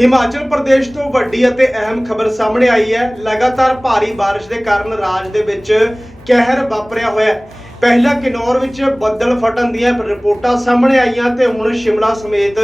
ਹਿਮਾਚਲ ਪ੍ਰਦੇਸ਼ ਤੋਂ ਵੱਡੀ ਅਤੇ ਅਹਿਮ ਖਬਰ ਸਾਹਮਣੇ ਆਈ ਹੈ। ਲਗਾਤਾਰ ਭਾਰੀ ਬਾਰਿਸ਼ ਦੇ ਕਾਰਨ ਰਾਜ ਦੇ ਵਿੱਚ ਕਹਿਰ ਵਾਪਰਿਆ ਹੋਇਆ ਹੈ। ਪਹਿਲਾਂ ਕਿਨੌਰ ਵਿੱਚ ਬੱਦਲ ਫਟਣ ਦੀਆਂ ਰਿਪੋਰਟਾਂ ਸਾਹਮਣੇ ਆਈਆਂ ਤੇ ਹੁਣ ਸ਼ਿਮਲਾ ਸਮੇਤ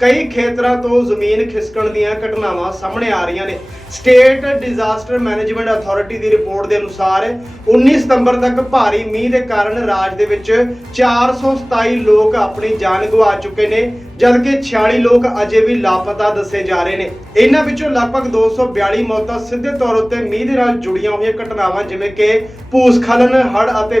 ਕਈ ਖੇਤਰਾਂ ਤੋਂ ਜ਼ਮੀਨ ਖਿਸਕਣ ਦੀਆਂ ਘਟਨਾਵਾਂ ਸਾਹਮਣੇ ਆ ਰਹੀਆਂ ਨੇ। ਸਟੇਟ ਡਿਜ਼ਾਸਟਰ ਮੈਨੇਜਮੈਂਟ ਅਥਾਰਟੀ ਦੀ ਰਿਪੋਰਟ ਦੇ ਅਨੁਸਾਰ 19 ਸਤੰਬਰ ਤੱਕ ਭਾਰੀ ਮੀਂਹ ਦੇ ਕਾਰਨ ਰਾਜ ਦੇ ਵਿੱਚ 427 ਲੋਕ ਆਪਣੀ ਜਾਨ ਗਵਾ ਚੁੱਕੇ ਨੇ। ਜਦਕਿ 46 ਲੋਕ ਅਜੇ ਵੀ ਲਾਪਤਾ ਦੱਸੇ ਜਾ ਰਹੇ ਨੇ ਇਹਨਾਂ ਵਿੱਚੋਂ ਲਗਭਗ 242 ਮੌਤਾਂ ਸਿੱਧੇ ਤੌਰ ਉੱਤੇ ਮੀਂਹ ਦੇ ਨਾਲ ਜੁੜੀਆਂ ਹੋਈਆਂ ਘਟਨਾਵਾਂ, ਜਿਵੇਂ ਕਿ ਭੂਸਖਲਨ ਹੜ੍ਹ ਅਤੇ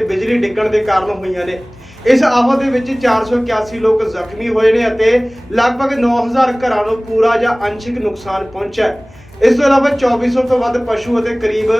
ਬਿਜਲੀ ਡਿੱਗਣ ਦੇ ਕਾਰਨ ਹੋਈਆਂ ਨੇ ਇਸ ਆਫਤ ਦੇ ਵਿੱਚ 481 ਲੋਕ ਜ਼ਖਮੀ ਹੋਏ ਨੇ ਅਤੇ ਲਗਭਗ 9000 ਘਰਾਂ ਨੂੰ ਪੂਰਾ ਜਾਂ ਅੰਸ਼ਿਕ ਨੁਕਸਾਨ ਪਹੁੰਚਿਆ ਹੈ। ਇਸ ਤੋਂ ਇਲਾਵਾ 2400 ਤੋਂ ਵੱਧ ਪਸ਼ੂ ਅਤੇ ਕਰੀਬ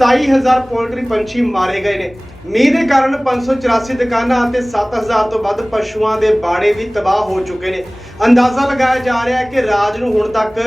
27000 ਪੋਲਟਰੀ ਪੰਛੀ ਮਾਰੇ ਗਏ ਨੇ। ਮੀਂਹ ਦੇ ਕਾਰਨ 584 ਦੁਕਾਨਾਂ ਅਤੇ 7000 ਤੋਂ ਵੱਧ ਪਸ਼ੂਆਂ ਦੇ ਬਾੜੇ ਵੀ ਤਬਾਹ ਹੋ ਚੁੱਕੇ ਨੇ। ਅੰਦਾਜ਼ਾ ਲਗਾਇਆ ਜਾ ਰਿਹਾ ਹੈ ਕਿ ਰਾਜ ਨੂੰ ਹੁਣ ਤੱਕ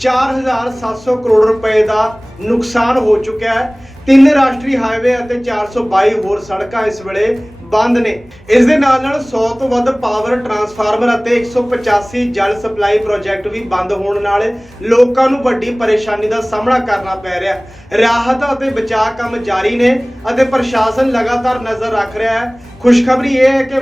4700 ਕਰੋੜ ਰੁਪਏ ਦਾ ਨੁਕਸਾਨ ਹੋ ਚੁੱਕਿਆ ਹੈ। ਤਿੰਨ ਰਾਸ਼ਟਰੀ ਹਾਈਵੇ ਅਤੇ 422 ਹੋਰ ਸੜਕਾਂ ਇਸ ਵੇਲੇ ਬੰਦ ਨੇ। ਇਸ ਦੇ ਨਾਲ ਨਾਲ 100 ਤੋਂ ਵੱਧ ਪਾਵਰ ਟਰਾਂਸਫਾਰਮਰ ਅਤੇ 185 ਜਲ ਸਪਲਾਈ ਪ੍ਰੋਜੈਕਟ ਵੀ ਬੰਦ ਹੋਣ ਨਾਲ ਲੋਕਾਂ ਨੂੰ ਵੱਡੀ ਪਰੇਸ਼ਾਨੀ ਦਾ ਸਾਹਮਣਾ ਕਰਨਾ ਪੈ ਰਿਹਾ ਰਾਹਤ ਅਤੇ ਬਚਾਅ ਕੰਮ ਜਾਰੀ ਨੇ ਅਤੇ ਪ੍ਰਸ਼ਾਸਨ ਲਗਾਤਾਰ ਨਜ਼ਰ ਰੱਖ ਰਿਹਾ ਹੈ। ਖੁਸ਼ਖਬਰੀ ਇਹ ਹੈ ਕਿ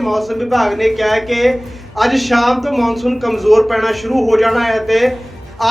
ਮੌਸਮ ਵਿਭਾਗ ਨੇ ਕਿਹਾ ਹੈ ਕਿ ਅੱਜ ਸ਼ਾਮ ਤੋਂ ਮੌਨਸੂਨ ਕਮਜ਼ੋਰ ਪੈਣਾ ਸ਼ੁਰੂ ਹੋ ਜਾਣਾ ਹੈ ਅਤੇ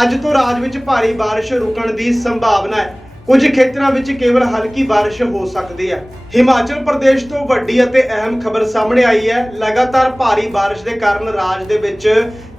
ਅੱਜ ਤੋਂ ਰਾਜ ਵਿੱਚ ਭਾਰੀ ਬਾਰਿਸ਼ ਰੁਕਣ ਦੀ ਸੰਭਾਵਨਾ ਹੈ। ਕੁਝ ਖੇਤਰਾਂ ਵਿੱਚ ਕੇਵਲ ਹਲਕੀ ਬਾਰਿਸ਼ ਹੋ ਸਕਦੀ ਹੈ। ਹਿਮਾਚਲ ਪ੍ਰਦੇਸ਼ ਤੋਂ ਵੱਡੀ ਅਤੇ ਅਹਿਮ ਖਬਰ ਸਾਹਮਣੇ ਆਈ ਹੈ। ਲਗਾਤਾਰ ਭਾਰੀ ਬਾਰਿਸ਼ ਦੇ ਕਾਰਨ ਰਾਜ ਦੇ ਵਿੱਚ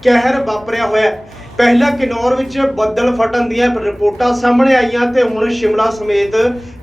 ਕਹਿਰ ਵਾਪਰਿਆ ਹੋਇਆ ਹੈ। ਪਹਿਲਾਂ ਕਿਨੌਰ ਵਿੱਚ ਬੱਦਲ ਫਟਣ ਦੀਆਂ ਰਿਪੋਰਟਾਂ ਸਾਹਮਣੇ ਆਈਆਂ ਤੇ ਹੁਣ ਸ਼ਿਮਲਾ ਸਮੇਤ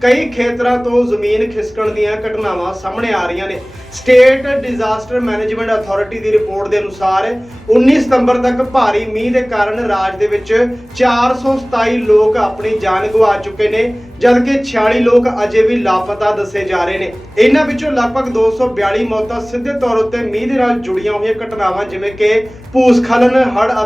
ਕਈ ਖੇਤਰਾਂ ਤੋਂ ਜ਼ਮੀਨ ਖਿਸਕਣ ਦੀਆਂ ਘਟਨਾਵਾਂ ਸਾਹਮਣੇ ਆ ਰਹੀਆਂ ਨੇ। ਸਟੇਟ ਡਿਜ਼ਾਸਟਰ ਮੈਨੇਜਮੈਂਟ ਅਥਾਰਟੀ ਦੀ ਰਿਪੋਰਟ ਦੇ ਅਨੁਸਾਰ 19 ਸਤੰਬਰ ਤੱਕ ਭਾਰੀ ਮੀਂਹ ਦੇ ਕਾਰਨ ਰਾਜ ਦੇ ਵਿੱਚ 427 ਲੋਕ ਆਪਣੀ ਜਾਨ ਗਵਾ ਚੁੱਕੇ ਨੇ, ਜਦਕਿ 46 ਲੋਕ ਅਜੇ ਵੀ ਲਾਪਤਾ ਦੱਸੇ ਜਾ ਰਹੇ ਨੇ ਇਹਨਾਂ ਵਿੱਚੋਂ ਲਗਭਗ 242 ਮੌਤਾਂ ਸਿੱਧੇ ਤੌਰ ਉੱਤੇ ਮੀਂਹ ਦੇ ਨਾਲ ਜੁੜੀਆਂ ਹੋਈਆਂ ਘਟਨਾਵਾਂ, ਜਿਵੇਂ ਕਿ ਭੂਸਖਲਨ, ਹੜ੍ਹ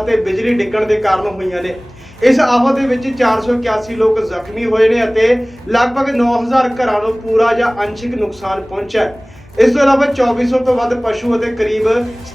ਅਤੇ ਬਿਜਲੀ ਡਿੱਗਣ ਦੇ ਕਾਰਨ ਹੋਈਆਂ ਨੇ ਇਸ ਆਫਤ ਦੇ ਵਿੱਚ 481 ਲੋਕ ਜ਼ਖਮੀ ਹੋਏ ਨੇ ਅਤੇ ਲਗਭਗ 9000 ਘਰਾਂ ਨੂੰ ਪੂਰਾ ਜਾਂ ਅੰਸ਼ਿਕ ਨੁਕਸਾਨ ਪਹੁੰਚਿਆ ਹੈ। ਇਸ ਤੋਂ ਇਲਾਵਾ 2400 ਤੋਂ ਵੱਧ ਪਸ਼ੂ ਅਤੇ ਕਰੀਬ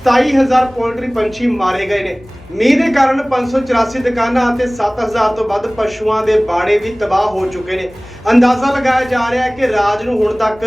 27000 ਪੋਲਟਰੀ ਪੰਛੀ ਮਾਰੇ ਗਏ ਨੇ। ਮੀਂਹ ਦੇ ਕਾਰਨ 584 ਦੁਕਾਨਾਂ ਅਤੇ 7000 ਤੋਂ ਵੱਧ ਪਸ਼ੂਆਂ ਦੇ ਬਾੜੇ ਵੀ ਤਬਾਹ ਹੋ ਚੁੱਕੇ ਨੇ। ਅੰਦਾਜ਼ਾ ਲਗਾਇਆ ਜਾ ਰਿਹਾ ਹੈ ਕਿ ਰਾਜ ਨੂੰ ਹੁਣ ਤੱਕ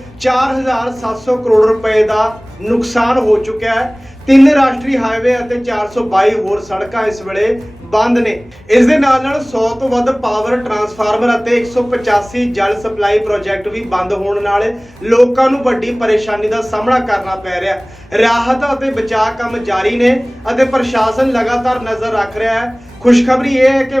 4700 ਕਰੋੜ ਰੁਪਏ ਦਾ ਨੁਕਸਾਨ ਹੋ ਚੁੱਕਿਆ ਹੈ। ਤਿੰਨ ਰਾਸ਼ਟਰੀ ਹਾਈਵੇ ਅਤੇ 422 ਹੋਰ ਸੜਕਾਂ ਇਸ ਵੇਲੇ ਬੰਦ ਨੇ। ਇਸ ਦੇ ਨਾਲ ਨਾਲ 100 ਤੋਂ ਵੱਧ ਪਾਵਰ ਟਰਾਂਸਫਾਰਮਰ ਅਤੇ 185 ਜਲ ਸਪਲਾਈ ਪ੍ਰੋਜੈਕਟ ਵੀ ਬੰਦ ਹੋਣ ਨਾਲ ਲੋਕਾਂ ਨੂੰ ਵੱਡੀ ਪਰੇਸ਼ਾਨੀ ਦਾ ਸਾਹਮਣਾ ਕਰਨਾ ਪੈ ਰਿਹਾ ਰਾਹਤ ਅਤੇ ਬਚਾਅ ਕੰਮ ਜਾਰੀ ਨੇ ਅਤੇ ਪ੍ਰਸ਼ਾਸਨ ਲਗਾਤਾਰ ਨਜ਼ਰ ਰੱਖ ਰਿਹਾ ਹੈ। ਖੁਸ਼ਖਬਰੀ ਇਹ ਹੈ ਕਿ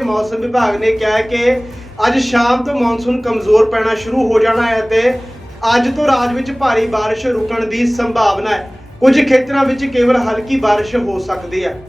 ਮੌਸਮ ਵਿਭਾਗ ਨੇ ਕਿਹਾ ਹੈ ਕਿ ਅੱਜ ਸ਼ਾਮ ਤੋਂ ਮੌਨਸੂਨ ਕਮਜ਼ੋਰ ਪੈਣਾ ਸ਼ੁਰੂ ਹੋ ਜਾਣਾ ਹੈ ਤੇ ਅੱਜ ਤੋਂ ਰਾਜ ਵਿੱਚ ਭਾਰੀ ਬਾਰਿਸ਼ ਰੁਕਣ ਦੀ ਸੰਭਾਵਨਾ ਹੈ। ਕੁਝ ਖੇਤਰਾਂ ਵਿੱਚ ਕੇਵਲ ਹਲਕੀ ਬਾਰਿਸ਼ ਹੋ ਸਕਦੀ ਹੈ।